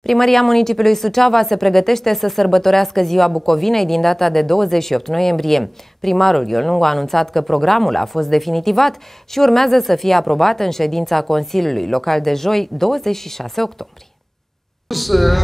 Primăria municipiului Suceava se pregătește să sărbătorească ziua Bucovinei din data de 28 noiembrie. Primarul Ion a anunțat că programul a fost definitivat și urmează să fie aprobat în ședința Consiliului Local de joi, 26 octombrie.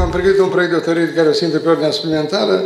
Am pregătit un proiect de hotărâre care o simte pe ordinea suplimentară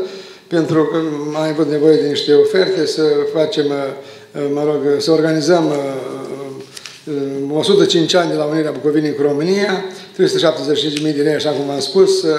pentru că mai avut nevoie de niște oferte să facem, mă rog, să organizăm 105 ani de la Unirea Bucovinii cu România, 375.000 de lei, așa cum am spus, uh,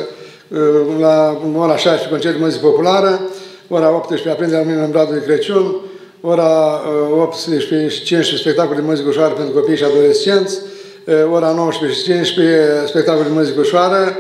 la ora 16 concert de muzică populară, ora 18 aprindere la mine în Bradul de Crăciun, ora 18 și 15 spectacol de muzică ușoară pentru copii și adolescenți, uh, ora 19 și 15 spectacol de muzică ușoară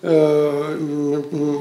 uh,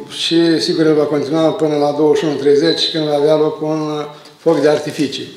și sigur el va continua până la 21.30 când va avea loc un foc de artificii.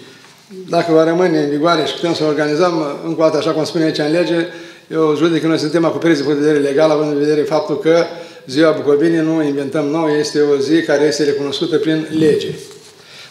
Dacă va rămâne în vigoare și putem să organizăm încă o dată, așa cum spune aici în lege, eu judec că noi suntem acoperiți de vedere legală, având în vedere faptul că ziua Bucovinii nu inventăm nou, este o zi care este recunoscută prin lege.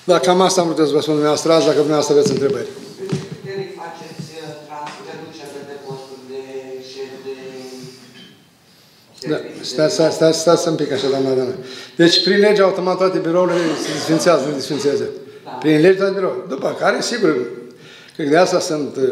Dar cam asta am vrut să vă spun dumneavoastră azi, dacă dumneavoastră aveți întrebări. Da, stați, stați, stați, stați un pic așa, doamna Dana. Deci, prin lege, automat, toate birourile se disfințează, nu disfințează. Prin lege toate birou. După care, sigur, cred că de asta sunt uh,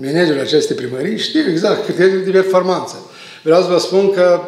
managerul acestei primării, știu exact criterii de performanță. Vreau să vă spun că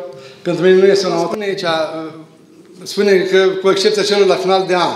pentru mine nu este un autor. Aici uh, spune că cu excepția celor la final de an,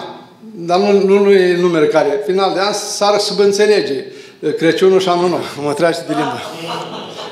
dar nu, nu, nu e număr care. Final de an s-ar subînțelege Crăciunul și anul nou. Mă trage de limbă.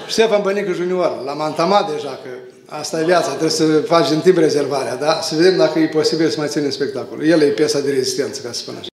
Ștefan Bănică Junior, l-am antamat deja că asta e viața, trebuie să faci în timp rezervarea, da? Să vedem dacă e posibil să mai ținem spectacolul. El e piesa de rezistență, ca să spun așa.